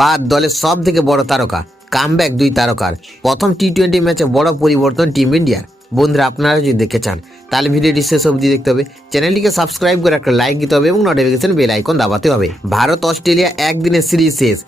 বাদ দলের সব থেকে বড় তারকা কামব্যাক দুই তারকার। প্রথম টি টোয়েন্টি ম্যাচে বড় পরিবর্তন টিম ইন্ডিয়ার বন্ধুরা, আপনারা যদি দেখতে চান, তাহলে ভিডিওটি শেষ অবধি দেখতে হবে। চ্যানেলটিকে সাবস্ক্রাইব করে একটা লাইক দিতে হবে এবং নোটিফিকেশন বেল আইকন দাবাতে হবে। ভারত, অস্ট্রেলিয়া একদিনের সিরিজ শেষ।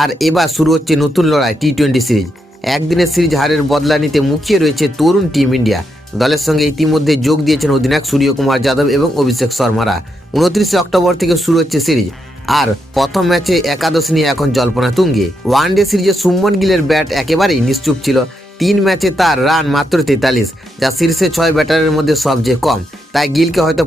আর এবার শুরু হচ্ছে নতুন লড়াই টি টোয়েন্টি সিরিজ একদিনের সিরিজ হারের বদলা নিতে মুখিয়ে রয়েছে তরুণ টিম ইন্ডিয়া দলের সঙ্গে ইতিমধ্যে যোগ দিয়েছেন অধিনায়ক সূর্যকুমার যাদব এবং অভিষেক শর্মারা। উনত্রিশে অক্টোবর থেকে শুরু হচ্ছে সিরিজ আর প্রথম ম্যাচে একাদশ নিয়ে এখন জল্পনা তুঙ্গে। ওয়ানডে সিরিজে সুমন গিলের ব্যাট একেবারেই নিশ্চুপ ছিল। তিন ম্যাচে তার রান মাত্র তেতাল্লিশ, যা শীর্ষে ছয় ব্যাটারের মধ্যে সবচেয়ে কম। তাই গিলকে হয়তো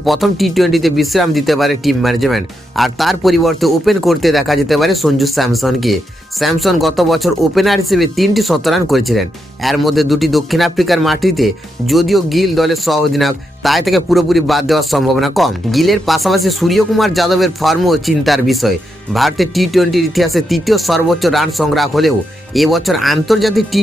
প্রথম টি টোয়েন্টিতে বিশ্রাম দিতে পারে টিম ম্যানেজমেন্ট আর তার পরিবর্তে ওপেন করতে দেখা যেতে পারে সঞ্জু স্যামসনকে। স্যামসন গত বছর ওপেনার হিসেবে তিনটি শতরান করেছিলেন। এর মধ্যে দুটি দক্ষিণ আফ্রিকার মাটিতে, যদিও গিল দলের সহ অধিনায়ক তাই থেকে পুরোপুরি বাদ দেওয়ার সম্ভাবনা কম। গিলের পাশাপাশি সূর্যকুমার যাদবের ফর্মও চিন্তার বিষয়। ভারতের টি টোয়েন্টির ইতিহাসে তৃতীয় সর্বোচ্চ রান সংগ্রাহক হলেও এবছর আন্তর্জাতিক টি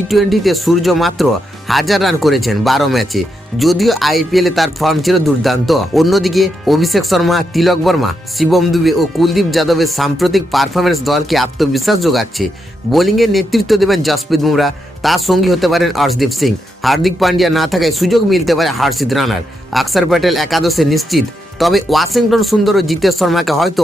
টোয়েন্টিতে সূর্য মাত্র হাজার রান করেছেন বারো ম্যাচে যদিও আইপিএলে তার ফর্ম ছিল দুর্দান্ত। অন্যদিকে অভিষেক শর্মা, তিলক বর্মা, শিবম দুবে ও কুলদীপ যাদবের সাম্প্রতিক পারফরমেন্স দলকে আত্মবিশ্বাস যোগাচ্ছে। বোলিংয়ের নেতৃত্ব দেবেন জসপ্রীত বুমরা, তার সঙ্গী হতে পারেন অর্শদীপ সিং। হার্দিক পান্ডিয়া না থাকায় সুযোগ মিলতে পারে হার্ষিত রানার। অক্ষর প্যাটেল একাদশে নিশ্চিত। তবে ওয়াশিংটন সুন্দর ও জিতেশ শর্মাকে হয়তো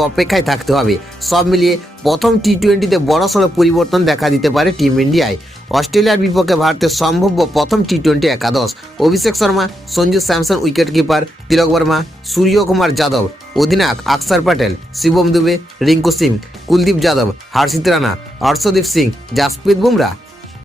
অপেক্ষায় থাকতে হবে। সব মিলিয়ে প্রথম টি টোয়েন্টিতে বড়সড় পরিবর্তন দেখা দিতে পারে টিম ইন্ডিয়ায়। অস্ট্রেলিয়ার বিপক্ষে ভারতের সম্ভাব্য প্রথম টি টোয়েন্টি একাদশ। অভিষেক শর্মা, সঞ্জু স্যামসন উইকেট কিপার তিলক বর্মা সূর্য কুমার যাদব, অধিনায়ক আকসার প্যাটেল, শিবম দুবে, রিঙ্কু সিং, কুলদীপ যাদব, হর্ষিত রানা হর্ষদীপ সিং, জাসপ্রীত বুমরা।